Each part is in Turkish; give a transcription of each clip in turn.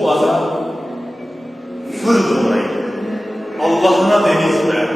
Bu ada fırdı orayı. Allah'ına deniz be.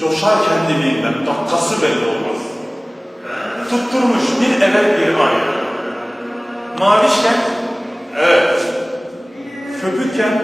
Coşar kendiliğinden, dakikası belli olmaz. Tutturmuş bir evet bir hayır. Mavişken, evet. Köpükken,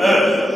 evet.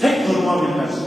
Tek durma bilmez.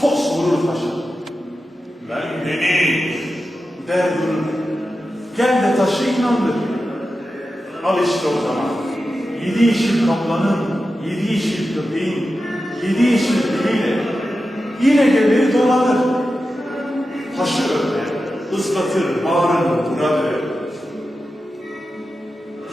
Toz vurur taşa. Ben deniz. Der durur. Gel de taşı inandır. Al işte o zaman. Yedi yeşil kaplanın, yedi yeşil köpeğin, yedi yeşil diliyle yine gemiyi dolanır. Taşı öper, ıslatır, bağırır, buradır.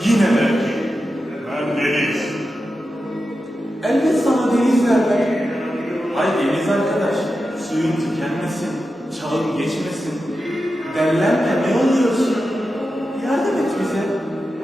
Yine belki. Ben deniz. Elbet sana deniz derler. Ay deniz arkadaş, suyun tükenmesin, çağın geçmesin. Derlerle ne oluyorsun? Yardım et bize.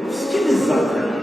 Biz kimiz zaten?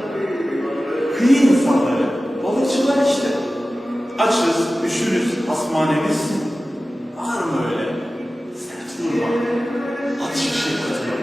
Açız, üşürüz, asmanemizsin. Var mı öyle? Sert durma. At şişe kutma.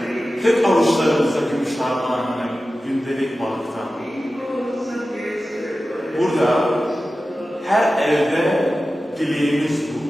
Hep avuçlarımızda gümüş harmanlar, gündelik balıktan. Burada her evde dileğimiz bu.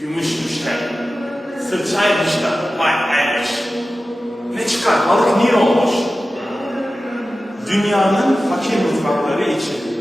Gümüşmüş de, sırçaymış da, vay haymış. Ne çıkar, balık niye olmuş? Dünyanın fakir mutfakları için.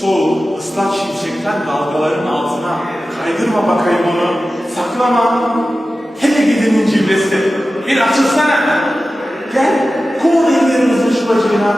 Soğuk, ıslak şimşekten dalgaların altına kaydırma bakayım onu, saklama. Hele gidenin cibresi, bir açılsana. Gel, kovul ellerimizin şu bacağına.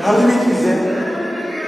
Yardım et bize.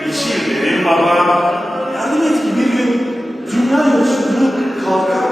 Yeşil dedim baba. Yardım et ki bir gün dünya yoksulluğu kalkar.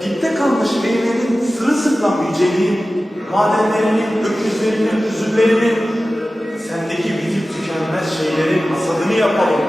Dipte kalmış meyvenin sırılsıklam yüceliğin, madenlerinin, öküzlerinin, üzümlerinin, sendeki bitip hasadını yapalım.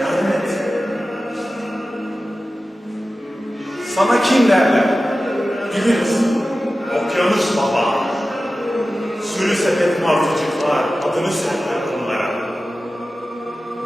Yardım et. Sana kim derler? Biliriz. Okyanus baba. Sürü sepet martıcıklar adını serler bunlara.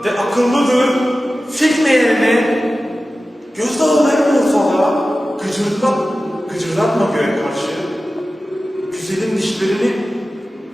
De akıllıdır. Sikmeyenine göz dağılmayın ortalığa. Gıcırdat, gıcırdatma göğe karşı. Güzelim dişlerini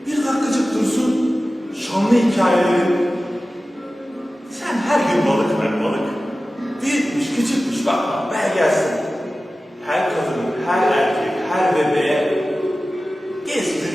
bir dakikacık dursun. Şanlı hikayeleri.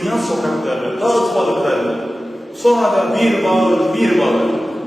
Dünya sokaklarını, dağıt balıklarını. Sonra da bir bağır, bir bağır.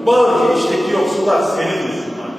Bağır ki işteki yoksullar seni duysunlar.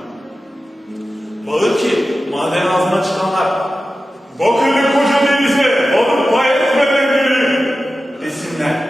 Bağır ki maden ağzına çıkanlar Bakın koca denize, balık pay etmeden. Desinler.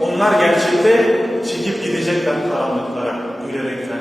Onlar gerçekte çekip gidecekler karanlıklara, gülerekten.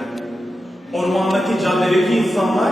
Ormandaki caddedeki insanlar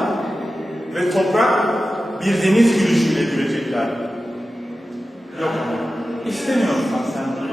ve toprak bir deniz gülüşüyle gülecekler. Yok ama istemiyorsan sen bunu.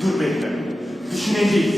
Dur bekle. Düşüneceğiz.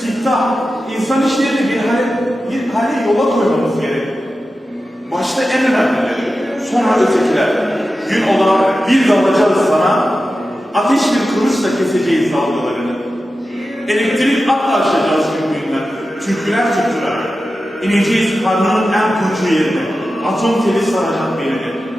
Siftah, insan işlerini bir hale, bir hale yola koymamız gerek. Başta en önemlileri, sonra ötekiler. Gün ola bir dalacağız sana, ateş bir kılıçla keseceğiz dalgalarını. Elektrik atla aşacağız gökyüzünden, türküler türküler. İneceğiz karnının en kurcu yerine, atom teli saracak belini.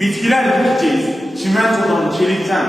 Bitkiler dikeceğiz, çimentodan, çelikten,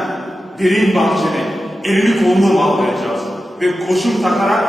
derin bahçene, elini kolunu bağlayacağız. Ve koşum takarak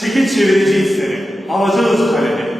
çekiç çevireceğiz seni, alacağız kalemi.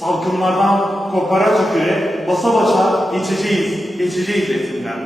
Salkımlardan kopara tüküre, basa başa geçeceğiz, geçeceğiz etinden.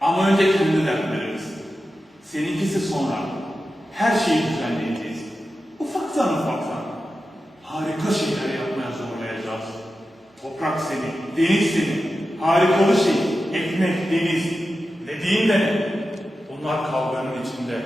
Ama önce kendi dertlerimiz. Seninkisi sonra. Her şeyi düzenleyeceğiz. Ufaktan ufaktan. Harika şeyler yapmaya zorlayacağız. Toprak seni, deniz seni. Harikalı şey, ekmek, deniz. Dediğin de? Bunlar kavganın içinde.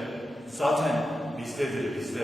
Zaten bizdedir bizde.